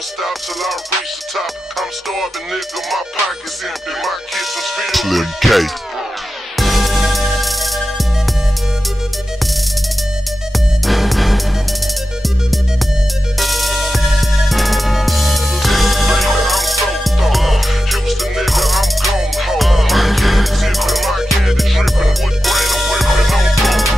won't stop till I reach the top. I'm starving, nigga, my pockets empty, my kitchen's filled. Slim K.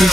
So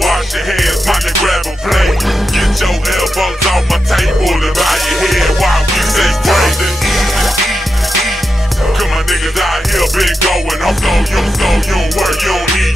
wash your hands, mind and grab a plate. Get your elbows off my table and bow your head while we say praise. Come on, niggas out here been going off, so you, so you don't work, you don't eat,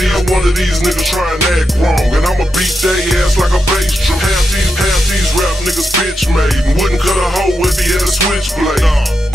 these, one of these niggas try and act wrong. And I'ma beat they ass like a bass drum. Half these, half these rap niggas bitch made. And wouldn't cut a hoe if he had a switchblade.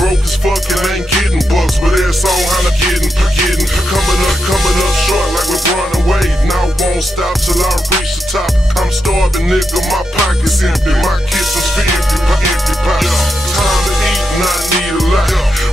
Broke as fuck and ain't getting bucks, but that song holla getting, getting. Coming up, coming up short like LeBron and Wade. Now won't stop till I reach the top. I'm starving, nigga, my pockets empty. My kitchen's empty,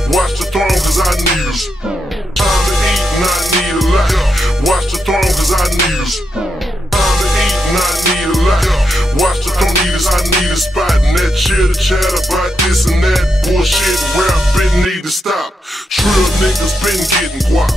lot. Watch the throne cause I need us. Time to eat and I need a lot. Watch the throne, need us. I need a spot. And that chitter chat about this and that bullshit rap been need to stop. Trill niggas been getting guap.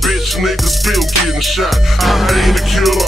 Bitch niggas still getting shot. I ain't a killer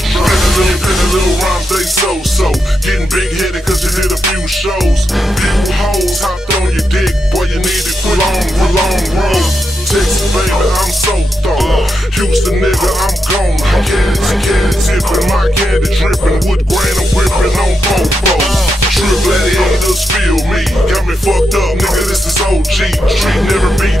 dropped. Little, penny little rhymes, they so so. Getting big headed cause you hit a few shows. Few hoes hopped on your dick. Boy, you need to quit long, long road. Texas, baby, I'm so thorough. Houston, nigga, I'm gone. Candy, candy tipping, my candy dripping. Wood grain, I'm whipping on popos. True gladiators feel me. Got me fucked up, nigga, this is OG. Street never beat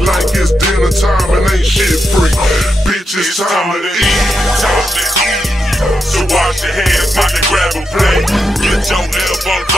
like it's dinner time and ain't shit free. Bitch, it's time to eat.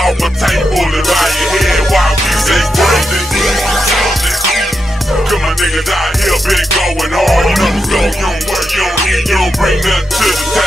Off my table and bow your head while we say crazy. Come on, niggas out here been going hard. You know, you don't work, you don't eat, you don't bring nothing to the table.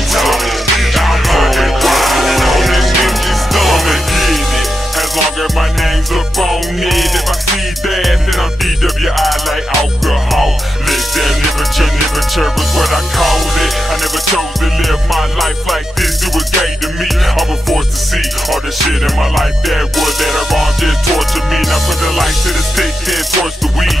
Shit in my life that would that are just torture me. Now put the light to the stick, then torch the weed.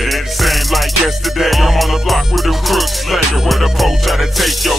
It seemed like yesterday I'm on the block with a crook slayer. With a pole try to take your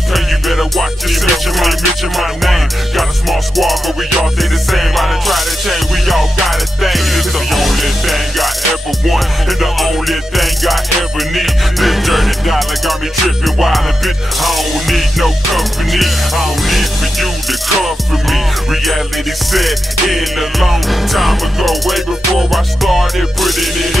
Started putting it in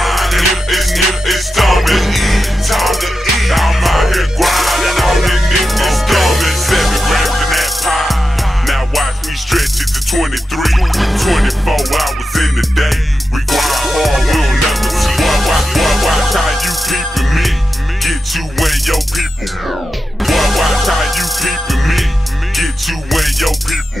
people.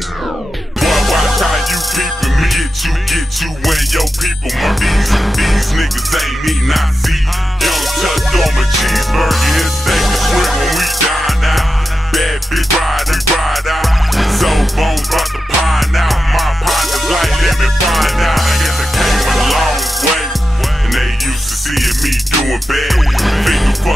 Boy, watch how you peeping me. Get you, get you and your people. My these, these niggas ain't eating, I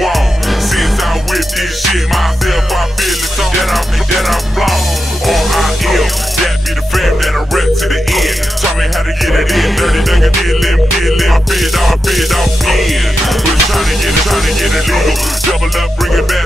Won't. Since I whip this shit myself, I feel it so that I'm that I flow. Or I am. That be the fam that I rep to the end. Taught me how to get it in. Dirty nigga did limp, did limp. I Fed off, fed off, in. Was trying to get it, trying to get it legal. Double up, bring it back,